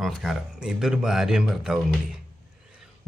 നമസ്കാരം. ഇതൊരു ഭാര്യയും ഭർത്താവും കൂടി.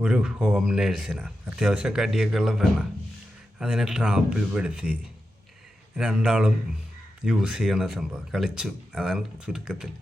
ഒരു ഹോം നേഴ്സിനാണ് അത്യാവശ്യം കടിയൊക്കെ ഉള്ള പെണ്ണാണ് അതിനെ ട്രാപ്പിൽ പെടുത്തി. രണ്ടാളും യൂസ് ചെയ്യണ സംഭവം. കളിച്ചു. അതാണ് ചുരുക്കത്തിൽ.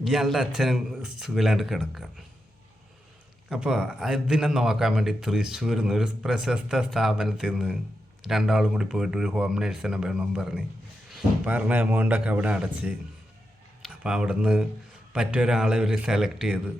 ഇയാളുടെ അച്ഛനും സുഖമില്ലാണ്ട് കിടക്കുക. അപ്പോൾ അതിനെ നോക്കാൻ വേണ്ടി തൃശ്ശൂരിൽ നിന്ന് ഒരു പ്രശസ്ത സ്ഥാപനത്തിൽ നിന്ന് രണ്ടാളും കൂടി പോയിട്ട് ഒരു ഹോം നേഴ്സിനെ വേണമെന്ന് പറഞ്ഞ്. പറഞ്ഞ എമൗണ്ടൊക്കെ അവിടെ അടച്ച്. അപ്പോൾ അവിടെ നിന്ന് പറ്റിയ ഒരാളെ ഇവർ സെലക്ട് ചെയ്ത്.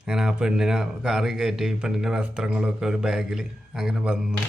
അങ്ങനെ ആ പെണ്ണിനെ കാറി കയറ്റി പെണ്ണിന്റെ വസ്ത്രങ്ങളൊക്കെ ഒരു ബാഗിൽ അങ്ങനെ വന്നു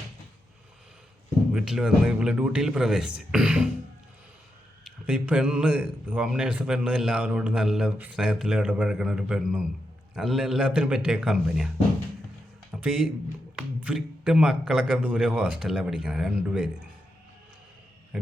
വീട്ടിൽ വന്ന് ഇവൾ ഡ്യൂട്ടിയിൽ പ്രവേശിച്ചു. അപ്പോൾ ഈ പെണ്ണ് ഹോം നേഴ്സ് പെണ്ണ് എല്ലാവരോടും നല്ല സ്നേഹത്തിൽ ഇടപഴകണ ഒരു പെണ്ണും നല്ല എല്ലാത്തിനും പറ്റിയ കമ്പനിയാണ് അപ്പോൾ ഈ ഇവരുടെ മക്കളൊക്കെ ദൂരെ ഹോസ്റ്റലിലാണ് പഠിക്കണം രണ്ടുപേര്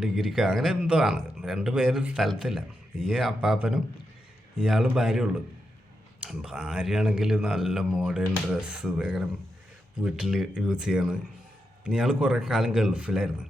ഡിഗ്രിക്ക് അങ്ങനെ എന്തോ ആണ്. രണ്ടുപേരും പേര് സ്ഥലത്തില്ല. ഈ അപ്പാപ്പനും ഇയാളും ഉള്ളു ഭാര്യയാണെങ്കിൽ നല്ല മോഡേൺ ഡ്രസ്സ് അങ്ങനെ വീട്ടിൽ യൂസ് ചെയ്യാണ്. പിന്നെ ഇയാൾ കുറേ കാലം ഗൾഫിലായിരുന്നു.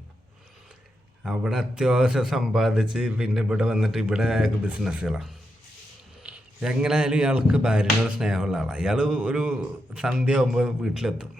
അവിടെ അത്യാവശ്യം സമ്പാദിച്ച് പിന്നെ ഇവിടെ വന്നിട്ട് ഇവിടെ അയാൾക്ക് ബിസിനസ്സുകളാണ് എങ്ങനെയായാലും ഇയാൾക്ക് ഭാര്യനോട് സ്നേഹമുള്ള ആളാണ് ഇയാൾ ഒരു സന്ധ്യ ആകുമ്പോൾ വീട്ടിലെത്തും.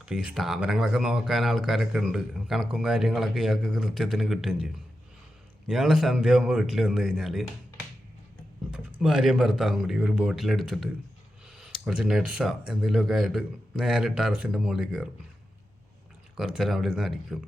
അപ്പോൾ ഈ സ്ഥാപനങ്ങളൊക്കെ നോക്കാൻ ആൾക്കാരൊക്കെ ഉണ്ട്. കണക്കും കാര്യങ്ങളൊക്കെ ഇയാൾക്ക് കൃത്യത്തിന് കിട്ടുകയും ചെയ്യും. ഇയാളെ സന്ധ്യ ആകുമ്പോൾ വീട്ടിൽ വന്നു കഴിഞ്ഞാൽ ഭാര്യയും ഭർത്താവും കൂടി ഒരു ബോട്ടിലെടുത്തിട്ട് കുറച്ച് നെഡ്സ എന്തെങ്കിലുമൊക്കെ ആയിട്ട് നേരെ ടെറസിന്റെ മുകളിൽ കയറും. കുറച്ചേരം അവിടെ നിന്ന് അടിക്കും.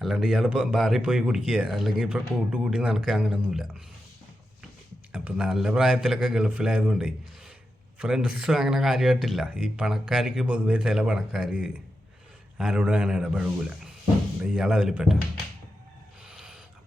അല്ലാണ്ട് ഇയാൾ ഇപ്പോൾ ബാറിൽ പോയി കുടിക്കുക അല്ലെങ്കിൽ ഇപ്പോൾ കൂട്ടുകൂടി നടക്കുക അങ്ങനെയൊന്നുമില്ല. അപ്പം നല്ല പ്രായത്തിലൊക്കെ ഗൾഫിലായതുകൊണ്ടേ ഫ്രണ്ട്സും അങ്ങനെ കാര്യമായിട്ടില്ല. ഈ പണക്കാരിക്ക് പൊതുവേ ചില പണക്കാർ ആരോടും അങ്ങനെ ഇടപഴകൂല. ഇയാൾ ഇയാളെ അതിൽപ്പെട്ട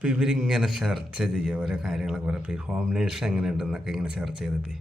അപ്പോൾ ഇവരിങ്ങനെ ചർച്ച ചെയ്യുക ഓരോ കാര്യങ്ങളൊക്കെ പറഞ്ഞപ്പോൾ ഈ ഹോം നേഴ്സ് എങ്ങനെ ഉണ്ടെന്നൊക്കെ ഇങ്ങനെ ചർച്ച ചെയ്തപ്പോൾ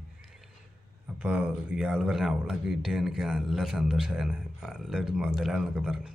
അപ്പോൾ ഇയാൾ പറഞ്ഞ അവളെ കിട്ടിയ എനിക്ക് നല്ല സന്തോഷമാണ് നല്ലൊരു മുതലാണെന്നൊക്കെ പറഞ്ഞു.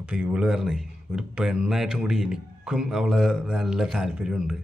അപ്പോൾ ഇവൾ പറഞ്ഞേ ഒരു പെണ്ണായിട്ടും കൂടി എനിക്കും അവളെ നല്ല താല്പര്യമുണ്ട്.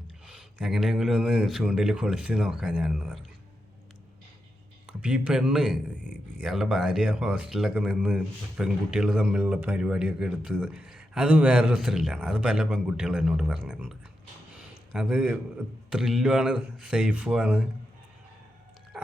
എങ്ങനെയെങ്കിലും ഒന്ന് ചൂണ്ടയിൽ കൊളിച്ച് നോക്കാം ഞാനെന്ന് പറഞ്ഞു. അപ്പോൾ ഈ പെണ്ണ് ഇയാളുടെ ഭാര്യ ഹോസ്റ്റലിലൊക്കെ നിന്ന് പെൺകുട്ടികൾ തമ്മിലുള്ള പരിപാടിയൊക്കെ എടുത്ത് അത് വേറൊരു ത്രില്ലാണ് അത് പല പെൺകുട്ടികളും എന്നോട് പറഞ്ഞിട്ടുണ്ട്. അത് ത്രില്ലുമാണ് സേഫുമാണ്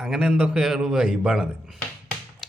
അങ്ങനെ എന്തൊക്കെയാണ് വൈബാണത്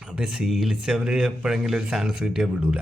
അത് ശീലിച്ചവർ എപ്പോഴെങ്കിലും ഒരു ചാൻസ് കിട്ടിയാൽ വിടൂല.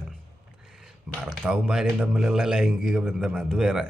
ഭർത്താവും ഭാര്യയും തമ്മിലുള്ള ലൈംഗിക ബന്ധം അത് വേറെ.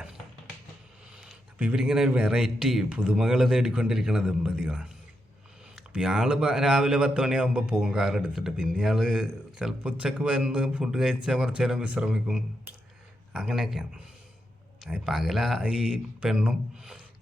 അപ്പോൾ ഇവരിങ്ങനെ ഒരു വെറൈറ്റി പുതുമകൾ തേടിക്കൊണ്ടിരിക്കുന്ന ദമ്പതികളാണ്. അപ്പോൾ ഇയാൾ രാവിലെ പത്ത് മണിയാകുമ്പോൾ പോകും കാർ എടുത്തിട്ട്. പിന്നെ ഇയാൾ ചിലപ്പോൾ ഉച്ചയ്ക്ക് വന്ന് ഫുഡ് കഴിച്ചാൽ കുറച്ച് നേരം വിശ്രമിക്കും. അങ്ങനെയൊക്കെയാണ്. പകല ഈ പെണ്ണും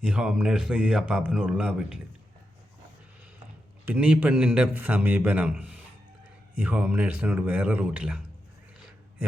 ഈ ഹോം നേഴ്സും ഈ അപ്പാപ്പനും ഉള്ള വീട്ടിൽ പിന്നെ ഈ പെണ്ണിന്റെ സമീപനം ഈ ഹോം നേഴ്സിനോട് വേറെ റൂട്ടിലാണ്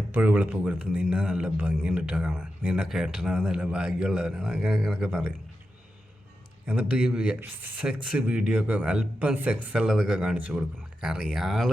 എപ്പോഴും ഇവിടെ പുകഴ്ത്ത്. നിന്നെ നല്ല ഭംഗിയുണ്ടിട്ടാ കാണാൻ. നിന്നെ കേട്ടണ നല്ല ഭാഗ്യമുള്ളവനാണ്. അങ്ങനെ അങ്ങനെയൊക്കെ പറയും. എന്നിട്ട് ഈ സെക്സ് വീഡിയോ ഒക്കെ അല്പം സെക്സ് ഉള്ളതൊക്കെ കാണിച്ചു കൊടുക്കും. കാരണം ഇയാൾ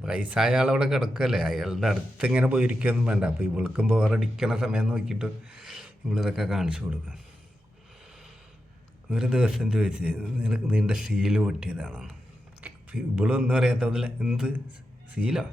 വയസ്സായ ആളവിടെ കിടക്കല്ലേ? അയാളുടെ അടുത്ത് ഇങ്ങനെ പോയിരിക്കുകയൊന്നും വേണ്ട അപ്പോൾ ഇവൾക്കും ബോറടിക്കണ സമയം നോക്കിയിട്ട് ഇവളിതൊക്കെ കാണിച്ചു കൊടുക്കും. ഒരു ദിവസം ചോദിച്ച് നിനക്ക് നിന്റെ പൊട്ടിയതാണോ? ഇവളൊന്നും അറിയാത്തതില്ല എന്ത് സീലോ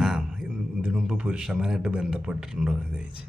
ആ ഇതിനു മുമ്പ് പുരുഷന്മാരായിട്ട് ബന്ധപ്പെട്ടിട്ടുണ്ടോ എന്ന് ചോദിച്ചു.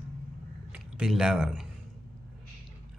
അപ്പം ഇല്ല പറഞ്ഞു.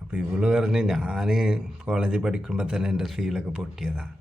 അപ്പോൾ ഇവൾ പറഞ്ഞ് ഞാൻ കോളേജിൽ പഠിക്കുമ്പോൾ തന്നെ എന്റെ ശീലൊക്കെ പൊട്ടിയതാണ്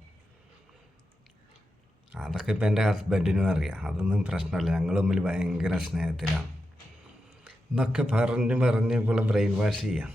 അതൊക്കെ ഇപ്പം എന്റെ ഹസ്ബൻഡിനും അറിയാം. അതൊന്നും പ്രശ്നമല്ല. ഞങ്ങൾ തമ്മിൽ ഭയങ്കര സ്നേഹത്തിലാണ്. എന്നൊക്കെ പറഞ്ഞ് പറഞ്ഞ് ഇപ്പോൾ ബ്രെയിൻ വാഷ് ചെയ്യാം.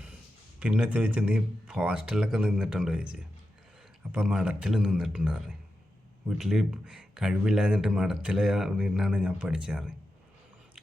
പിന്നെ ചോദിച്ചു നീ ഹോസ്റ്റലിലൊക്കെ നിന്നിട്ടുണ്ടോ? ചോദിച്ചു. അപ്പം മഠത്തിൽ നിന്നിട്ടുണ്ട് പറഞ്ഞു. വീട്ടിൽ കഴിവില്ലാഞ്ഞിട്ട് മഠത്തിൽ നിന്നാണ് ഞാൻ പഠിച്ചത്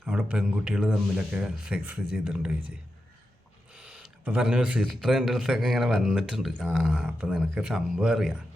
അവിടെ പെൺകുട്ടികൾ തമ്മിലൊക്കെ സെക്സ് ചെയ്തിട്ടുണ്ട് ചോദിച്ചു. അപ്പോൾ പറഞ്ഞു സിസ്റ്റർ എന്റെ അടുത്തൊക്കെ ഇങ്ങനെ വന്നിട്ടുണ്ട്. ആ അപ്പം നിനക്ക് സംഭവം അറിയാം.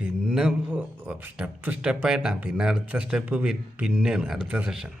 പിന്നെ സ്റ്റെപ്പ് സ്റ്റെപ്പായിട്ടാണ്. പിന്നെ അടുത്ത സ്റ്റെപ്പ് പിന്നെയാണ് അടുത്ത സെഷൻ.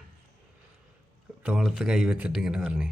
തോളത്ത് കൈ വെച്ചിട്ട് ഇങ്ങനെ പറഞ്ഞു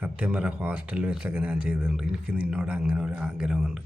സത്യം പറ ഹോസ്റ്റലിൽ വെച്ചൊക്കെ ഞാൻ ചെയ്തിട്ടുണ്ട്. എനിക്ക് നിന്നോട് അങ്ങനെ ഒരു ആഗ്രഹമുണ്ട്.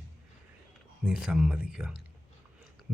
നീ സമ്മതിക്കുക.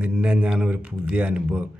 നിന്നെ ഞാൻ ഒരു പുതിയ അനുഭവം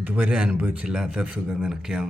ഇതുവരെ അനുഭവിച്ചില്ലാത്ത സുഖം നിനക്ക് ഞാൻ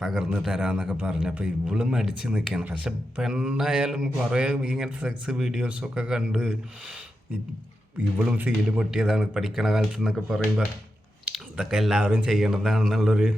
പകർന്നു തരാമെന്നൊക്കെ പറഞ്ഞപ്പോൾ ഇവളും മടിച്ച് നിൽക്കുകയാണ് പക്ഷെ പെണ്ണായാലും കുറേ ഇങ്ങനത്തെ സെക്സ് വീഡിയോസൊക്കെ കണ്ട് ഇവളും സീൽ പൊട്ടിയതാണ് പഠിക്കണ കാലത്ത് എന്നൊക്കെ പറയുമ്പോൾ ഇതൊക്കെ എല്ലാവരും ചെയ്യണതാണെന്നുള്ളൊരു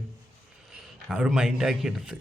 ആ ഒരു മൈൻഡാക്കി എടുത്ത്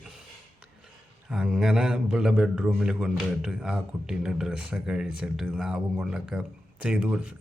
അങ്ങനെ ഇവളുടെ ബെഡ്റൂമിൽ കൊണ്ടുപോയിട്ട് ആ കുട്ടീന്റെ ഡ്രസ്സൊക്കെ അഴിച്ചിട്ട് നാവും കൊണ്ടൊക്കെ ചെയ്തു കൊടുത്ത്.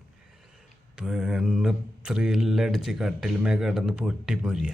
പെണ്ണ് ത്രില്ലടിച്ച് കട്ടിലുമേ കിടന്ന് പൊട്ടിപ്പൊരിയ.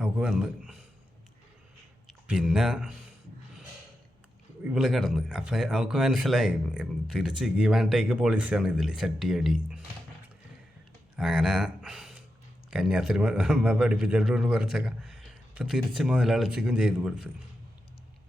അവൾക്ക് വന്ന്. പിന്നെ ഇവൾ കിടന്ന്. അപ്പം അവൾക്ക് മനസ്സിലായി തിരിച്ച് ഗീവ് ആൻഡ് ടേക്ക് പോളിസിയാണ് ഇതിൽ ചട്ടിയടി. അങ്ങനെ കന്യാസ്ത്രീ പഠിപ്പിച്ചിട്ടുണ്ട് കുറച്ചൊക്കെ അപ്പം തിരിച്ച് മുതലാളിച്ചിക്കും ചെയ്തു കൊടുത്ത്.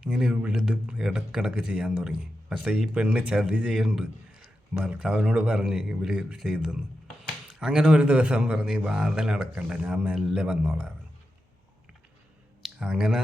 ഇങ്ങനെ ഇവിടെ ഇടക്കിടക്ക് ചെയ്യാൻ തുടങ്ങി. പക്ഷേ ഈ പെണ്ണ് ചതി ചെയ്യുന്നുണ്ട് ഭർത്താവിനോട് പറഞ്ഞ് ഇവർ ചെയ്തെന്ന്. അങ്ങനെ ഒരു ദിവസം പറഞ്ഞ് വാതിലടക്കണ്ട ഞാൻ മെല്ലെ വന്നോളാം അങ്ങനെ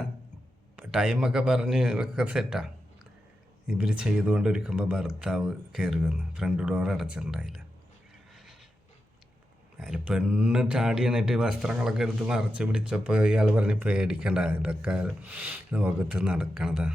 ടൈമൊക്കെ പറഞ്ഞ് ഒക്കെ സെറ്റാണ് ഇവർ ചെയ്തുകൊണ്ടിരിക്കുമ്പോൾ ഭർത്താവ് കയറി വന്നു. ഫ്രണ്ട് ഡോർ അടച്ചിട്ടുണ്ടായില്ല. അതിൽ പെണ്ണ് ചാടി എണീറ്റ് വസ്ത്രങ്ങളൊക്കെ എടുത്ത് മറച്ച് പിടിച്ചപ്പോൾ ഇയാൾ പറഞ്ഞ് പേടിക്കണ്ട ഇതൊക്കെ ലോകത്ത് നടക്കണതാ.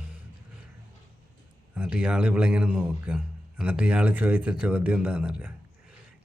എന്നിട്ട് ഇയാൾ ഇവളിങ്ങനെ നോക്കുക എന്നിട്ട് ഇയാൾ ചോദിച്ച ചോദ്യം എന്താണെന്നറിയാം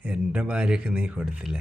എന്റെ ഭാര്യയ്ക്ക് നീ കൊടുത്തില്ല.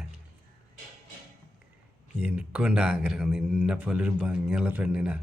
എനിക്കും എനിക്കുണ്ട് ആഗ്രഹം. നിന്നെപ്പോലൊരു ഭംഗിയുള്ള പെണ്ണിനാ.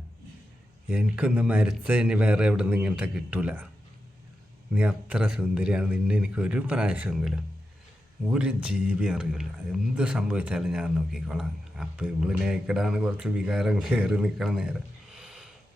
എനിക്കൊന്ന് മരിച്ച ഇനി വേറെ എവിടെ നിന്ന് ഇങ്ങനത്തെ കിട്ടൂല. നീ അത്ര സുന്ദരിയാണ്. നിന്നെ എനിക്ക് ഒരു പ്രാവശ്യമെങ്കിലും ഒരു ജീവി അറിയില്ല. എന്ത് സംഭവിച്ചാലും ഞാൻ നോക്കിക്കോളാം. അപ്പോൾ ഇവൾ നേക്കടാണ് കുറച്ച് വികാരം കയറി നിൽക്കണ നേരം.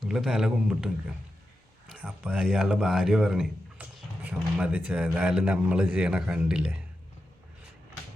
ഇവൾ തല കുമ്പിട്ട് നിൽക്കുക അപ്പോൾ അയാളുടെ ഭാര്യ പറഞ്ഞു സമ്മതിച്ചു. ഏതായാലും നമ്മൾ ചെയ്യണ കണ്ടില്ലേ?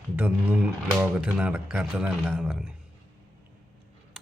ഇതൊന്നും ലോകത്ത് നടക്കാത്തതല്ല എന്ന് പറഞ്ഞു.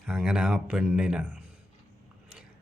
അങ്ങനെ ആ പെണ്ണിനെ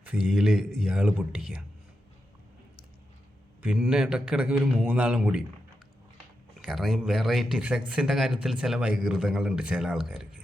ഫീൽ ഇയാൾ പൊട്ടിക്കുക പിന്നെ ഇടയ്ക്കിടയ്ക്ക് ഒരു മൂന്നാളും കൂടി. കാരണം ഈ വെറൈറ്റി സെക്സിന്റെ കാര്യത്തിൽ ചില വൈകൃതങ്ങളുണ്ട് ചില ആൾക്കാർക്ക്.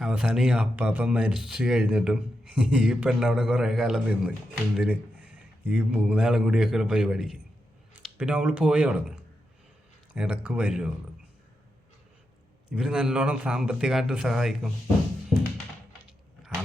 അവസാനം ഈ അപ്പാപ്പൻ മരിച്ചു കഴിഞ്ഞിട്ടും ഈ പെണ്ണവിടെ കുറേ കാലം നിന്ന്. എന്തിന്? ഈ മൂന്നാളും കൂടിയൊക്കെ പരിപാടിക്ക്. പിന്നെ അവൾ പോയി അവിടെ നിന്ന് ഇടയ്ക്ക് വരും അവൾ ഇവർ നല്ലോണം സാമ്പത്തികമായിട്ട് സഹായിക്കും.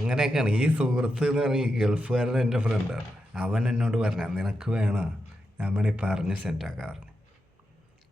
അങ്ങനെയൊക്കെയാണ്. ഈ സുഹൃത്ത് എന്ന് പറഞ്ഞാൽ ഈ ഗൾഫുകാരൻ എന്റെ ഫ്രണ്ടാണ് അവൻ എന്നോട് പറഞ്ഞു നിനക്ക് വേണോ വേണമെങ്കിൽ പറഞ്ഞ് സെറ്റാക്കാൻ പറഞ്ഞു.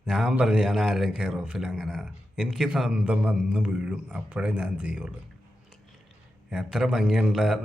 ഞാൻ പറഞ്ഞു ഞാൻ ആരെയും കെയർ ഓഫിൽ അങ്ങനെ എനിക്ക് സ്വന്തം വന്ന് വീഴും. അപ്പോഴേ ഞാൻ ചെയ്യുള്ളൂ. എത്ര ഭംഗിയുള്ള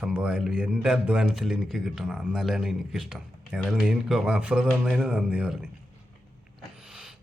സംഭവമായാലും എന്റെ അധ്വാനത്തിൽ എനിക്ക് കിട്ടണം. എന്നാലാണ് എനിക്കിഷ്ടം. ഏതായാലും നീ എനിക്ക് ഓഫർ തന്നതിന് നന്ദി പറഞ്ഞു.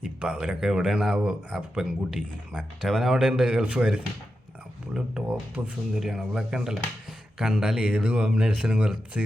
ഇപ്പം അവരൊക്കെ എവിടെയാണാവോ ആ പെൺകുട്ടി? മറ്റവൻ അവിടെ ഉണ്ട് ഗൾഫ് വരുത്തി അപ്പോൾ ടോപ്പ് സുന്ദരിയാണ് അവളൊക്കെ ഉണ്ടല്ലോ. കണ്ടാൽ ഏത് കോമ്പിനേഷനും കുറച്ച്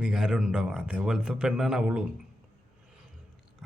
വികാരം ഉണ്ടാവും അതേപോലത്തെ പെണ്ണാണ് അവളും.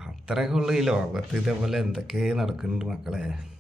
അത്രയൊക്കെ ഉള്ളു ഈ ലോകത്ത് ഇതേപോലെ എന്തൊക്കെ നടക്കുന്നുണ്ട് മക്കളെ.